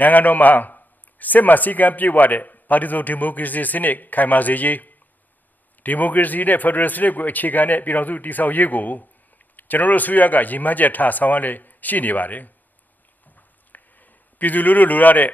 နိုင်ငံတော်မှာစစ်မှစည်းကမ်းပြည့်ဝတဲ့ပါတီစုံဒီမိုကရေစီစနစ်ခိုင်မာစေရေးဒီမိုကရေစီနဲ့ဖက်ဒရယ်စနစ်ကိုအခြေခံတဲ့ပြည်တော်စုတည်ဆောက်ရေးကိုကျွန်တော်တို့ဆွေးရကရည်မှန်းချက်ထားဆောင်ရွက်လေရှိနေပါတယ်ပြည်သူလူထုလိုရတဲ့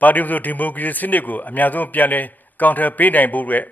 ပါတီစုံဒီမိုကရေစီစနစ်ကိုအများဆုံးပြန်လဲကောင်ထပေးနိုင်ဖို့အတွက်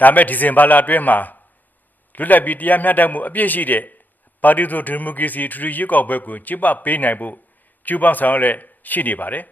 လာမယ့်ဒီဇင်ဘာလအတွင်းမှာလွတ်လပ်ပြီးတရားမျှတမှုအပြည့်ရှိတဲ့ပါတီစုံဒီမိုကရေစီထူထူရွေးကောက်ပွဲကိုကျင်းပပေးနိုင်ဖို့ကျူးပန်းဆောင်ရွက်လေ ရှိနေပါတယ်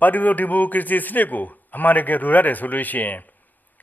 ပါတီလိုဒီမိုကရေစီစနစ်ကိုအမှန်တကယ်လိုရတယ်ဆိုလို့ရှိရင်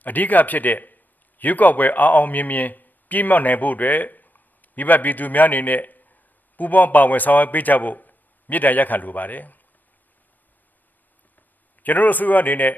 အဓိကဖြစ်တဲ့ရွေးကောက်ပွဲအောင်အောင်မြင်မြင်ပြည့်မြောက်နိုင်ဖို့အတွက်မိဘပြည်သူများအနေနဲ့ပူးပေါင်းပါဝင်ဆောင်ရွက်ပေးကြဖို့မြစ်တာရက်ခံလိုပါတယ်ကျွန်တော်တို့အစိုးရအနေနဲ့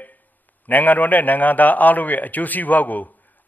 နိုင်ငံတော်နဲ့နိုင်ငံသားအားလုံးရဲ့အကျိုးစီးပွားကို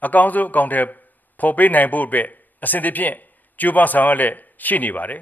အကောင်းဆုံးအကောင့်ထဲဖော်ပေးနိုင်ဖို့အတွက်အစဉ်တစ်ဖြင့်ကြိုးပမ်းဆောင်ရွက်လက်ရှိနေပါတယ်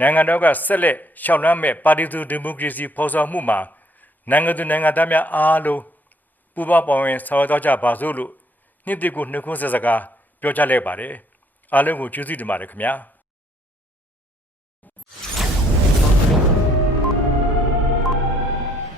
နိုင်ငံတော်ကဆက်လက်ရှောက်လန်းမဲ့ပါတီစုဒီမိုကရေစီဖော်ဆောင်မှုမှာနိုင်ငံသူနိုင်ငံသားများအားလုံးပူးပေါင်းပါဝင်ဆောင်ရွက်ကြပါစို့လို့နှစ်တကူနှစ်ခွန်းဆက်စကားပြောကြားလိုက်ပါတယ်အားလုံးကိုကျေးဇူးတင်ပါတယ်ခင်ဗျာ